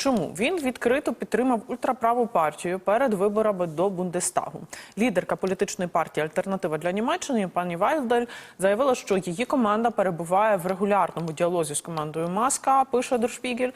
Чому він відкрито підтримав ультраправу партію перед виборами до Бундестагу? Лідерка політичної партії Альтернатива для Німеччини пані Вайлдель заявила, що її команда перебуває в регулярному діалозі з командою Маска. Пише Spiegel.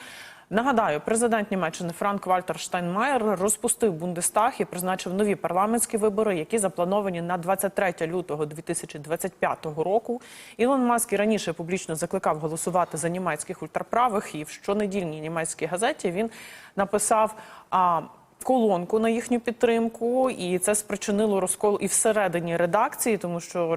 Нагадаю, президент Німеччини Франк Вальтер Штайнмаєр розпустив Бундестаг і призначив нові парламентські вибори, які заплановані на 23 лютого 2025 року. Ілон Маск і раніше публічно закликав голосувати за німецьких ультраправих. І в щонедільній німецькій газеті він написав. А, колонку на їхню підтримку, і це спричинило розкол і всередині редакції, тому що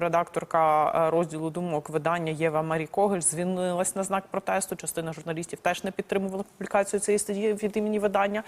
редакторка е, розділу думок видання Єва Марі Когель звільнилась на знак протесту. Частина журналістів теж не підтримувала публікацію цієї статті від імені видання.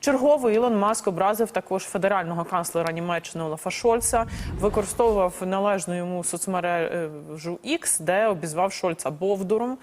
Черговий Ілон Маск образив також федерального канцлера Німеччини Олафа Шольца, використовував належну йому соцмережу X, де обізвав Шольца Бовдуром.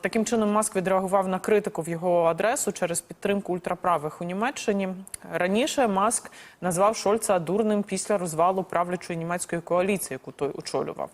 Таким чином, Маск відреагував на критику в його адресу через підтримку ультраправих у Німеччині. Раніше Маск назвав Шольца дурним після розвалу правлячої німецької коаліції, яку той очолював.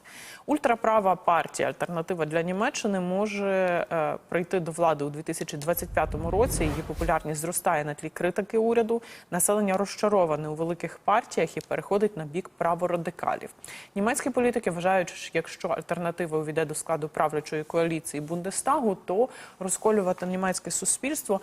Ультраправа партія Альтернатива для Німеччини може е, прийти до влади у 2025 році. Її популярність зростає на тлі критики уряду. Населення розчароване у великих партіях і переходить на бік праворадикалів. Німецькі політики вважають, що якщо альтернатива увійде до складу правлячої коаліції Бундестагу, то розколювати німецьке суспільство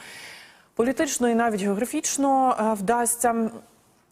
політично і навіть географічно е, вдасться.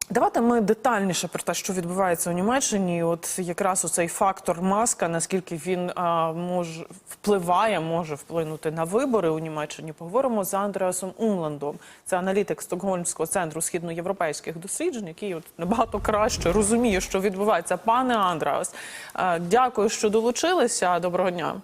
Давайте ми детальніше про те, що відбувається у Німеччині. От якраз оцей фактор маска, наскільки він а, може впливає, може вплинути на вибори у Німеччині. Поговоримо з Андреасом Умландом. Це аналітик Стокгольмського центру східноєвропейських досліджень, який от набагато краще розуміє, що відбувається. Пане Андреас, а, дякую, що долучилися. Доброго дня.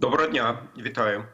Доброго дня, вітаю.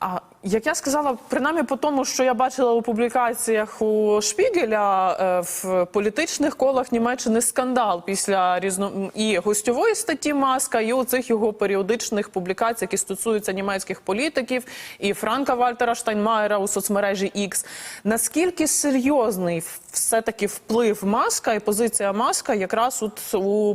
А як я сказала, принаймні по тому, що я бачила у публікаціях у Шпігеля е, в політичних колах Німеччини скандал після різно і гостьової статті Маска, і оцих його періодичних публікацій, які стосуються німецьких політиків, і Франка Вальтера Штайнмаєра у соцмережі X. Наскільки серйозний все таки вплив Маска і позиція Маска якраз от у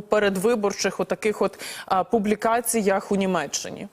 передвиборчих отаких от а, публікаціях у Німеччині?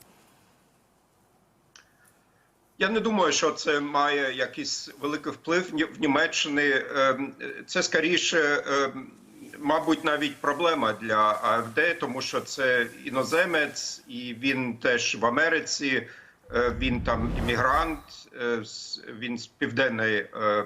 Я не думаю, що це має якийсь великий вплив в Німеччині. Ем, Це скоріше, ем, мабуть, навіть проблема для АФД, тому що це іноземець, і він теж в Америці. Е, Він там іммігрант, е, він з південної е,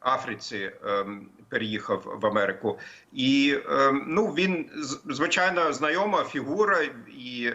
Африці ем, переїхав в Америку. І ну він звичайно знайома фігура і.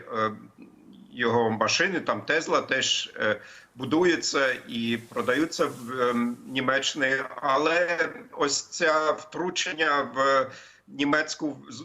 Е, його машини, там Тезла теж е, будуються і продаються в е, Німеччині. Але ось це втручення в німецьку з-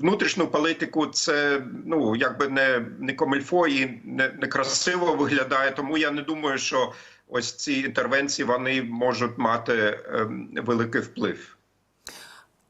внутрішню політику, це ну якби не, не комильфо і не, не красиво виглядає. Тому я не думаю, що ось ці інтервенції вони можуть мати е, великий вплив.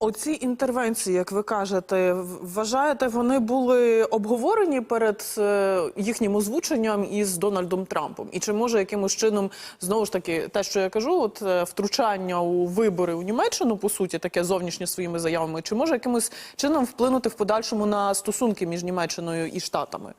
Оці інтервенції, як ви кажете, вважаєте, вони були обговорені перед е, їхнім озвученням із Дональдом Трампом? І чи може якимось чином знову ж таки те, що я кажу, от е, втручання у вибори у Німеччину, по суті, таке зовнішнє своїми заявами, чи може якимось чином вплинути в подальшому на стосунки між Німеччиною і Штатами?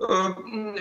Е,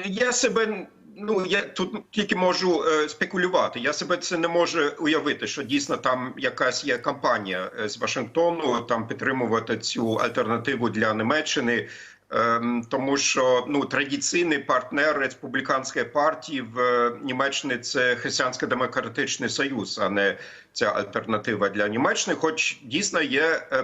Я себе ну я тут тільки можу е, спекулювати. Я себе це не можу уявити, що дійсно там якась є кампанія е, з Вашингтону там підтримувати цю альтернативу для Німеччини. Ем, Тому що ну традиційний партнер республіканської партії в е, Німеччині це Християнсько-демократичний союз, а не ця альтернатива для Німеччини. Хоч дійсно є е,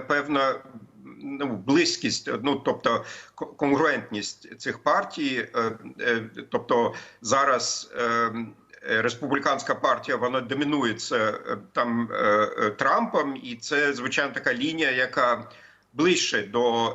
певна ну, близькість, ну тобто конгруентність цих партій. Е, е, Тобто зараз е, республіканська партія вона домінується там Трампом, і це звичайно така лінія, яка ближче до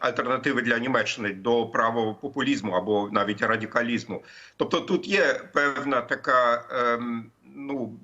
альтернативи для Німеччини, до правого популізму або навіть радикалізму. Тобто тут є певна така ем, ну.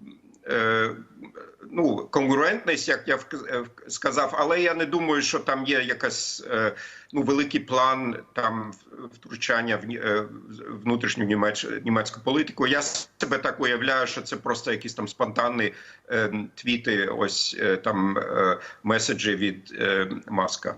Ну, конгруентність, як я е, сказав, але я не думаю, що там є якась е, ну великий план там втручання в е, внутрішню німеч- німецьку політику. Я себе так уявляю, що це просто якісь там спонтанні е, твіти, ось е, там е, меседжі від е, Маска.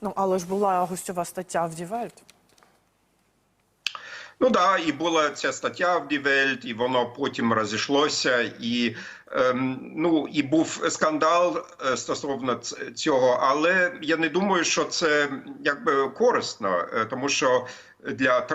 Ну але ж була гостьова стаття в Welt. Ну да, і була ця стаття в Welt, і воно потім розійшлося, і ем, ну і був скандал е, стосовно цього. Але я не думаю, що це якби корисно, е, тому що для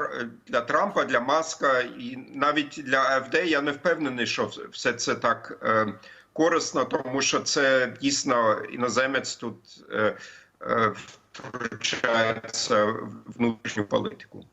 для Трампа, для Маска і навіть для АФД я не впевнений, що все це так е, корисно, тому що це дійсно іноземець тут е, е, втручається в внутрішню політику.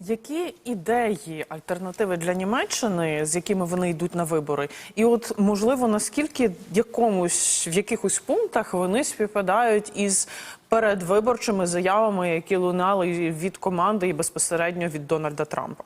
Які ідеї альтернативи для Німеччини, з якими вони йдуть на вибори, і от можливо наскільки якомусь в якихось пунктах вони співпадають із передвиборчими заявами, які лунали від команди і безпосередньо від Дональда Трампа?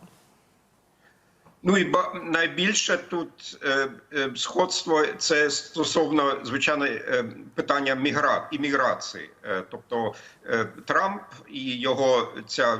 Ну і найбільше тут е, е, сходство це стосовно звичайно е, питання мігра імміграції. Е, тобто е, Трамп і його ця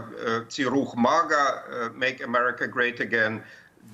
е, рух МАГА е, Make America Great Again,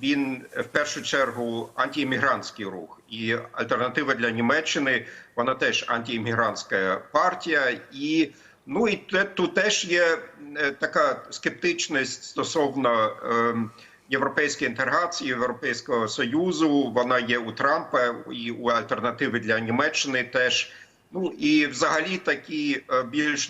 він е, в першу чергу антиіммігрантський рух, і альтернатива для Німеччини вона теж антиіммігрантська партія і. Ну і те- тут теж є е, така скептичність стосовно ем, європейської інтеграції, Європейського союзу. Вона є у Трампа і у альтернативи для Німеччини теж. Ну і взагалі такий е, більш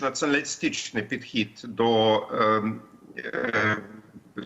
націоналістичний підхід до ем, е,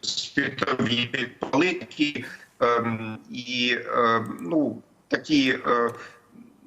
світової політики ем, і ем, ну такі. е,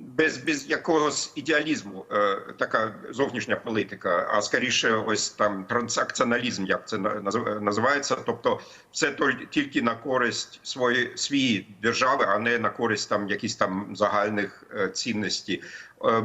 без, без якогось ідеалізму, е, така зовнішня політика, а скоріше, ось там трансакціоналізм, як це на- називається. Тобто, все тільки на користь свої свої держави, а не на користь там якісь там загальних е, цінностей. Е,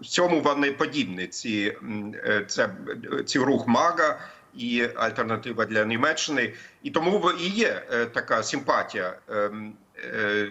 в цьому вони подібні. Ці е, це ці рух МАГА і альтернатива для Німеччини, і тому і є е, така симпатія. ем, е,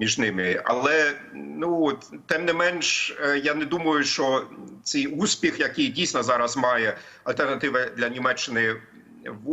Між ними, але ну тим не менш, е, я не думаю, що цей успіх, який дійсно зараз має альтернатива для Німеччини в,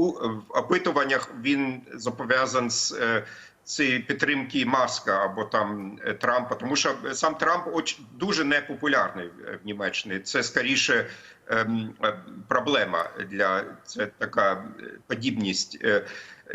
опитуваннях, він зобов'язаний з е, цієї підтримки Маска або там е, Трампа, тому що сам Трамп дуже непопулярний в Німеччині. Це скоріше ем, проблема для це така подібність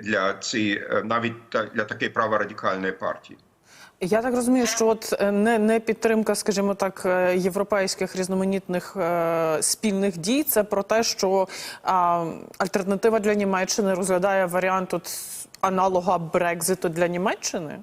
для цієї навіть для такої праворадикальної партії. Я так розумію, що от е, не, не підтримка, скажімо так, е, європейських різноманітних е, спільних дій. Це про те, що е, альтернатива для Німеччини розглядає варіант от аналога Брекзиту для Німеччини.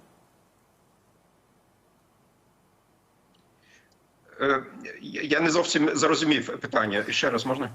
Я не зовсім зрозумів питання. Ще раз можна?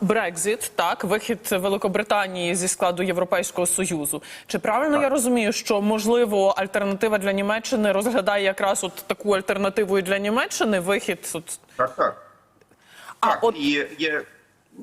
Брекзит, так, вихід Великобританії зі складу Європейського союзу. Чи правильно я розумію, що можливо альтернатива для Німеччини розглядає якраз от таку альтернативу і для Німеччини вихід? От, Так, так. а Так, от і є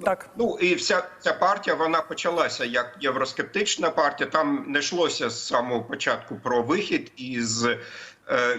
так. Ну і вся ця партія вона почалася як євроскептична партія. Там не йшлося з самого початку про вихід із е,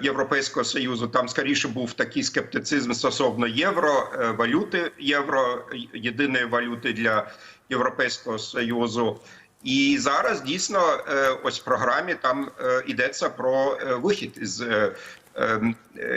Європейського союзу. Там скоріше був такий скептицизм стосовно євро, е, валюти євро, єдиної валюти для Європейського союзу. І зараз дійсно е, ось в програмі там е, йдеться про е, вихід із е, е,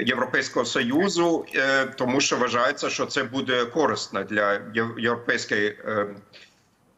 Європейського союзу, е, тому що вважається, що це буде корисно для єв- європейської. е,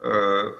е,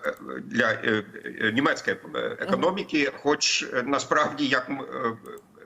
Для е, е, німецької е, економіки, хоч е, насправді як е,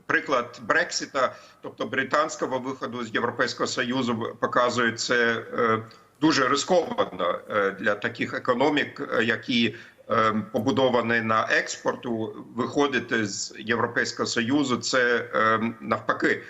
приклад Брексіта, тобто британського виходу з Європейського союзу, показує це е, дуже рисковано е, для таких економік, е, які побудовані на експорту, виходити з Європейського союзу, це навпаки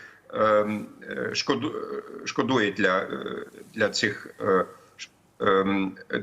шкоду, шкодує для, для цих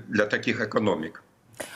для таких економік.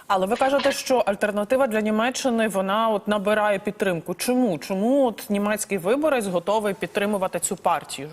Але ви кажете, що альтернатива для Німеччини вона от набирає підтримку. Чому? Чому от німецький виборець готовий підтримувати цю партію?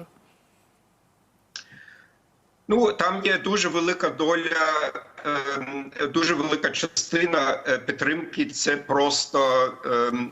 Ну там є дуже велика доля, ем, дуже велика частина е, підтримки. Це просто ем,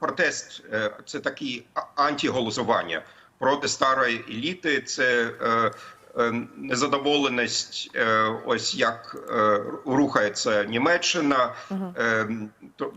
протест, е, це такі антиголосування проти старої еліти. Це е, незадоволеність, е, ось як е, рухається Німеччина. Е,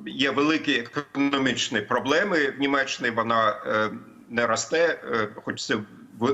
є великі економічні проблеми в Німеччині. Вона е, не росте, е, хоч це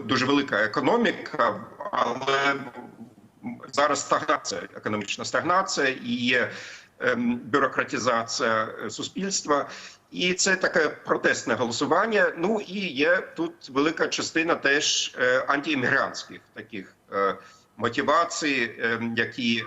дуже велика економіка, але зараз стагнація, економічна стагнація і є. Ем, бюрократизація е, суспільства. І це таке протестне голосування. Ну і є тут велика частина теж е, антиіммігрантських таких е, мотивацій, е, які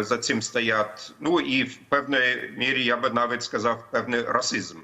за цим стоять. Ну і в певної мірі я би навіть сказав певний расизм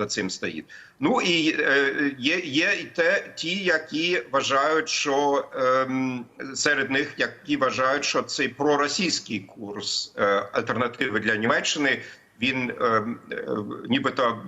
за цим стоїть. Ну і е, є, є і те, ті, які вважають, що ем, серед них, які вважають, що цей проросійський курс е, альтернативи для Німеччини він е, е, нібито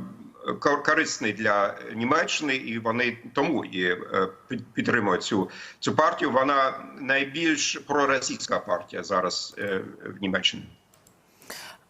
кор- корисний для Німеччини, і вони тому і підтримують цю цю партію. Вона найбільш проросійська партія зараз в Німеччині.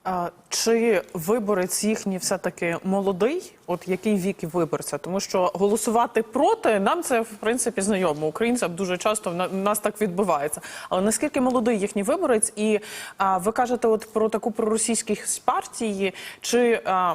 А, Чи виборець їхній все-таки молодий? От який вік виборця? Тому що голосувати проти нам це в принципі знайомо. Українцям дуже часто в нас так відбувається. Але наскільки молодий їхній виборець? І а, ви кажете, от про таку проросійськість партії, чи а,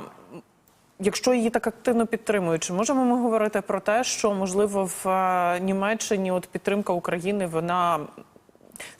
якщо її так активно підтримують, чи можемо ми говорити про те, що можливо в Німеччині от підтримка України вона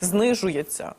знижується?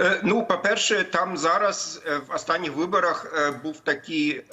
Е, Ну, по-перше, там зараз е, в останніх виборах е, був такий.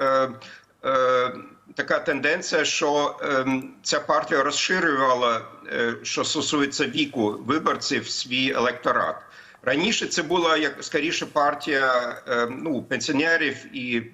Така тенденція, що е, ця партія розширювала, е, що стосується віку виборців, свій електорат. Раніше це була як скоріше партія е, ну, пенсіонерів і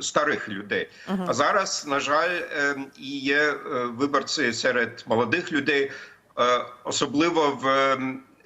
старих людей. А зараз, на жаль, е, і є виборці серед молодих людей, особливо в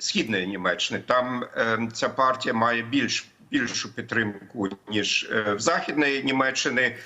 східної Німеччини. Там е, ця партія має більш більшу підтримку ніж е, в західної Німеччини.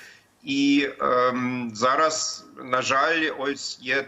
І ем, зараз, на жаль, ось є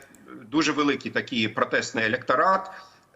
дуже великий такий протестний електорат.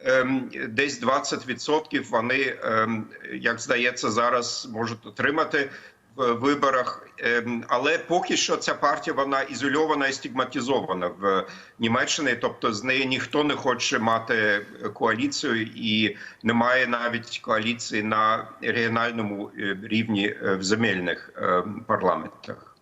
Ем, десь 20% вони, ем, як здається, зараз можуть отримати виборах. Ем, але поки що ця партія вона ізольована і стигматизована в Німеччині. Тобто з неї ніхто не хоче мати коаліцію, і немає навіть коаліції на регіональному е, рівні е, в земельних ем, парламентах.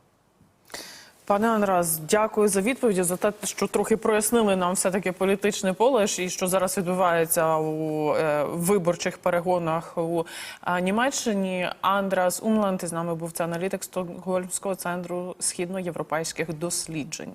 Пане Анраз, дякую за відповіді за те, що трохи прояснили нам все таки політичне поле і що зараз відбувається у е, виборчих перегонах у е, Німеччині. Андрас Умланд із нами був це аналітик Стокгольмського центру східноєвропейських досліджень.